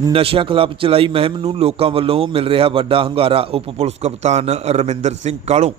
ਨਸ਼ਿਆਂ ਖਿਲਾਫ ਚਲਾਈ ਮੁਹਿੰਮ ਨੂੰ ਲੋਕਾਂ ਵੱਲੋਂ ਮਿਲ ਰਿਹਾ ਵੱਡਾ ਹੰਗਾਰਾ, ਉਪ ਪੁਲਿਸ ਕਪਤਾਨ ਰਮਿੰਦਰ ਸਿੰਘ ਕਾਲੋਂ।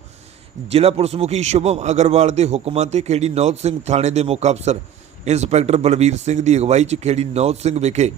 ਜ਼ਿਲ੍ਹਾ ਪੁਲਿਸ ਮੁਖੀ ਸ਼ੁਭਮ ਅਗਰਵਾਲ ਦੇ ਹੁਕਮਾਂ ਤੇ ਖੇੜੀ ਨੌਤ ਸਿੰਘ ਥਾਣੇ ਦੇ ਮੁੱਖ ਅਫਸਰ ਇੰਸਪੈਕਟਰ ਬਲਵੀਰ ਸਿੰਘ ਦੀ ਅਗਵਾਈ 'ਚ ਖੇੜੀ ਨੌਤ ਸਿੰਘ ਵਿਖੇ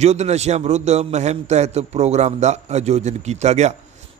ਯੁੱਧ ਨਸ਼ਿਆਂ ਵਿਰੁੱਧ ਮੁਹਿੰਮ ਤਹਿਤ ਪ੍ਰੋਗਰਾਮ ਦਾ ਆਯੋਜਨ ਕੀਤਾ ਗਿਆ,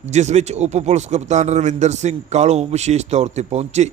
ਜਿਸ ਵਿੱਚ ਉਪ ਪੁਲਿਸ ਕਪਤਾਨ ਰਵਿੰਦਰ ਸਿੰਘ ਕਾਲੋਂ ਵਿਸ਼ੇਸ਼ ਤੌਰ ਤੇ ਪਹੁੰਚੇ।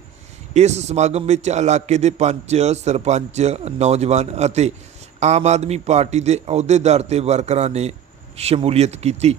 ਇਸ ਸਮਾਗਮ ਵਿੱਚ ਇਲਾਕੇ ਦੇ ਪੰਚ ਸਰਪੰਚ, ਨੌਜਵਾਨ ਅਤੇ ਆਮ ਆਦਮੀ ਪਾਰਟੀ ਦੇ ਅਹੁਦੇਦਾਰ ਤੇ ਵਰਕਰਾਂ ਨੇ ਸ਼ਮੂਲੀਅਤ ਕੀਤੀ।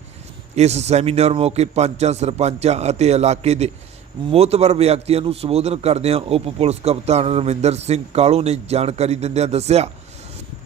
ਇਸ ਸੈਮੀਨਾਰ ਮੌਕੇ ਪੰਚਾਂ, ਸਰਪੰਚਾਂ ਅਤੇ ਇਲਾਕੇ ਦੇ ਮੋਤਬਰ ਵਿਅਕਤੀਆਂ ਨੂੰ ਸੰਬੋਧਨ ਕਰਦਿਆਂ ਉਪ ਪੁਲਿਸ ਕਪਤਾਨ ਰਵਿੰਦਰ ਸਿੰਘ ਕਾਲੋ ਨੇ ਜਾਣਕਾਰੀ ਦਿੰਦਿਆਂ ਦੱਸਿਆ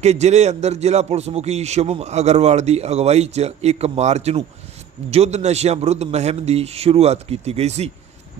ਕਿ ਜ਼ਿਲ੍ਹੇ ਅੰਦਰ ਜ਼ਿਲ੍ਹਾ ਪੁਲਿਸ ਮੁਖੀ ਸ਼ੁਭਮ ਅਗਰਵਾਲ ਦੀ ਅਗਵਾਈ 'ਚ 1 ਮਾਰਚ ਨੂੰ ਯੁੱਧ ਨਸ਼ਿਆਂ ਵਿਰੁੱਧ ਮੁਹਿੰਮ ਦੀ ਸ਼ੁਰੂਆਤ ਕੀਤੀ ਗਈ ਸੀ,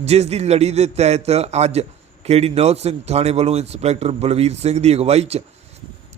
ਜਿਸ ਦੀ ਲੜੀ ਦੇ ਤਹਿਤ ਅੱਜ ਖੇੜੀ ਨੌਤ ਸਿੰਘ ਥਾਣੇ ਵੱਲੋਂ ਇੰਸਪੈਕਟਰ ਬਲਵੀਰ ਸਿੰਘ ਦੀ ਅਗਵਾਈ 'ਚ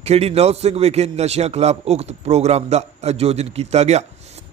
ਖੇੜੀ ਨੌ ਸਿੰਘ ਵਿਖੇ ਨਸ਼ਿਆਂ ਖਿਲਾਫ ਉਕਤ ਪ੍ਰੋਗਰਾਮ ਦਾ ਆਯੋਜਨ ਕੀਤਾ ਗਿਆ,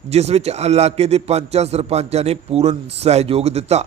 ਜਿਸ ਵਿੱਚ ਇਲਾਕੇ ਦੇ ਪੰਚਾਂ ਸਰਪੰਚਾਂ ਨੇ ਪੂਰਨ ਸਹਿਯੋਗ ਦਿੱਤਾ।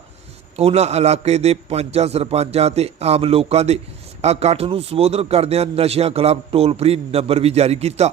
ਉਹਨਾਂ ਇਲਾਕੇ ਦੇ ਪੰਚਾਂ ਸਰਪੰਚਾਂ ਤੇ ਆਮ ਲੋਕਾਂ ਦੇ ਇਕੱਠ ਨੂੰ ਸੰਬੋਧਨ ਕਰਦਿਆਂ ਨਸ਼ਿਆਂ ਖਿਲਾਫ ਟੋਲ ਫ੍ਰੀ ਨੰਬਰ ਵੀ ਜਾਰੀ ਕੀਤਾ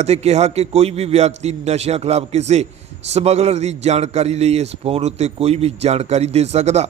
ਅਤੇ ਕਿਹਾ ਕਿ ਕੋਈ ਵੀ ਵਿਅਕਤੀ ਨਸ਼ਿਆਂ ਖਿਲਾਫ ਕਿਸੇ ਸਮਗਲਰ ਦੀ ਜਾਣਕਾਰੀ ਲਈ ਇਸ ਫੋਨ ਉੱਤੇ ਕੋਈ ਵੀ ਜਾਣਕਾਰੀ ਦੇ ਸਕਦਾ,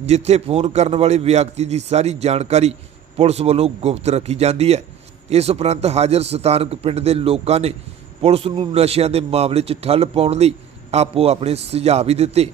ਜਿੱਥੇ ਫੋਨ ਕਰਨ ਵਾਲੇ ਵਿਅਕਤੀ ਦੀ ਸਾਰੀ ਜਾਣਕਾਰੀ ਪੁਲਿਸ ਵੱਲੋਂ ਗੁਪਤ ਰੱਖੀ ਜਾਂਦੀ ਹੈ। ਇਸ ਉਪਰੰਤ ਹਾਜ਼ਰ ਸਥਾਨਕ ਪਿੰਡ ਦੇ ਲੋਕਾਂ ਨੇ ਪੁਲਿਸ ਨੂੰ ਨਸ਼ਿਆਂ ਦੇ ਮਾਮਲੇ 'ਚ ਠੱਲ ਪਾਉਣ ਲਈ ਆਪੋ ਆਪਣੇ ਸੁਝਾਅ ਵੀ ਦਿੱਤੇ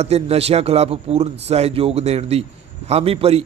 ਅਤੇ ਨਸ਼ਿਆਂ ਖਿਲਾਫ ਪੂਰਨ ਸਹਿਯੋਗ ਦੇਣ ਦੀ ਹਾਮੀ ਭਰੀ।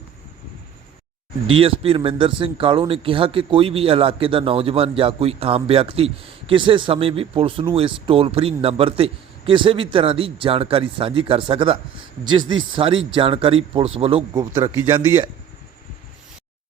ਡੀਐਸਪੀ ਰਮਿੰਦਰ ਸਿੰਘ ਕਾਲੋ ਨੇ ਕਿਹਾ ਕਿ ਕੋਈ ਵੀ ਇਲਾਕੇ ਦਾ ਨੌਜਵਾਨ ਜਾਂ ਕੋਈ ਆਮ ਵਿਅਕਤੀ ਕਿਸੇ ਸਮੇਂ ਵੀ ਪੁਲਿਸ ਨੂੰ ਇਸ ਟੋਲ ਫ੍ਰੀ ਨੰਬਰ ਤੇ ਕਿਸੇ ਵੀ ਤਰ੍ਹਾਂ ਦੀ ਜਾਣਕਾਰੀ ਸਾਂਝੀ ਕਰ ਸਕਦਾ, ਜਿਸ ਦੀ ਸਾਰੀ ਜਾਣਕਾਰੀ ਪੁਲਿਸ ਵੱਲੋਂ ਗੁਪਤ ਰੱਖੀ ਜਾਂਦੀ ਹੈ।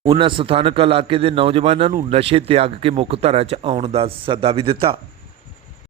ਉਹਨਾਂ ਸਥਾਨਕ ਇਲਾਕੇ ਦੇ ਨੌਜਵਾਨਾਂ ਨੂੰ ਨਸ਼ੇ ਤਿਆਗ ਕੇ ਮੁੱਖ ਧਾਰਾ 'ਚ ਆਉਣ ਦਾ ਸੱਦਾ ਵੀ ਦਿੱਤਾ।